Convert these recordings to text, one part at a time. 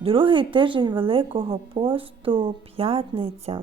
Другий тиждень Великого посту п'ятниця.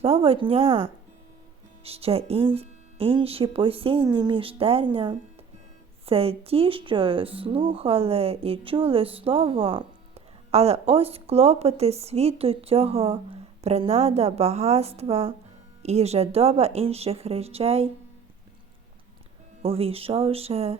Слово дня, ще ін- інші посійні міжтерня. Це ті, що слухали і чули слово, але ось клопоти світу цього принада, багатства і жадоба інших речей, увійшовши,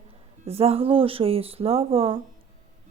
заглушує слово,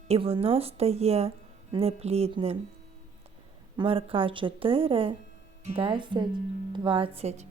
і воно стає неплідним. Марка 4, 10, 20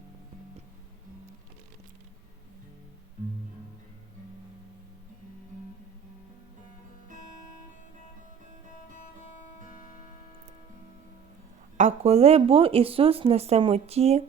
А коли був Ісус на самоті,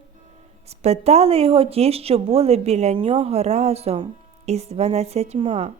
спитали його ті, що були біля нього разом із дванадцятьма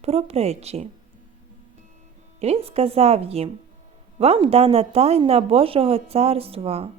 про притчі. І він сказав їм: Вам дана тайна Божого царства,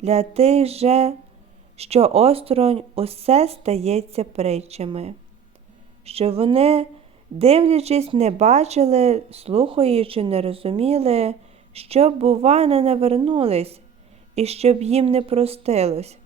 для тих же, що осторонь усе стається притчами, що вони, дивлячись, не бачили, слухаючи, не розуміли, щоб, бува, не навернулись, і щоб їм не простилось.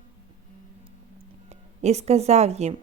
І сказав їм: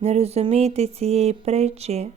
Не розумійте цієї притчі,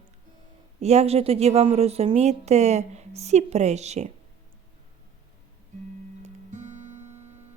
як же тоді вам розуміти всі притчі?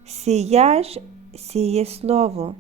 Сіяж сіє слово,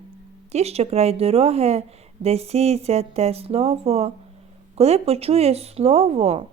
ті, що край дороги, де сіється те слово, коли почує слово,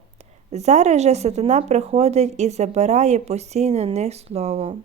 зараз же сатана приходить і забирає постійно них слово.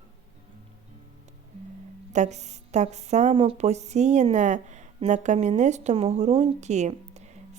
Так, так само посіяне на кам'янистому ґрунті,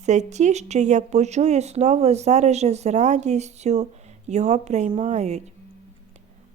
це ті, що як почує слово, зараз же з радістю його приймають,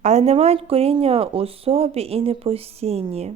але не мають коріння у собі і не постійні.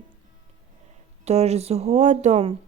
Тож згодом,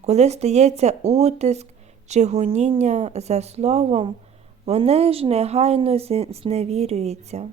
коли стається утиск чи гоніння за словом, вони ж негайно зневірюються.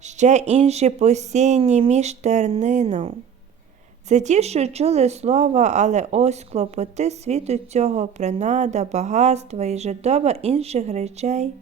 Ще інші посійні між тернином. Це ті, що чули слова, але ось клопоти світу цього принада, багатства і жадоба інших речей,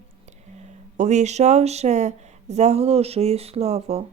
увійшовши, заглушує слово,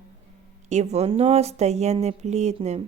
і воно стає неплідним.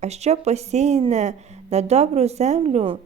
А що посіяне на добру землю,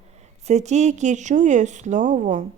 це ті, які чує слово,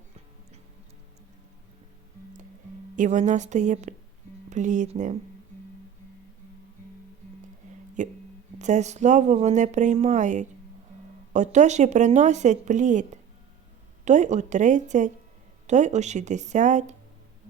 і воно стає плідним. Це слово вони приймають, отож і приносять плід, той у тридцять, той у шістдесят,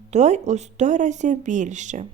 той у сто разів більше.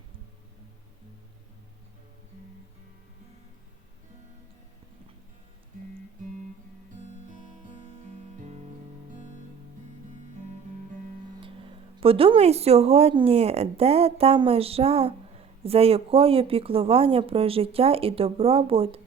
Подумай сьогодні, де та межа, за якою піклування про життя і добробут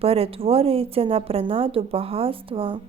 перетворюється на принаду багатства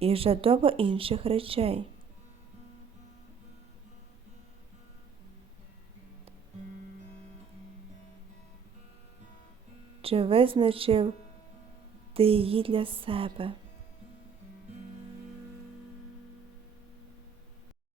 і жадоба інших речей. Чи визначив ти її для себе?